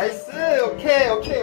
나이스. 오케이 오케이.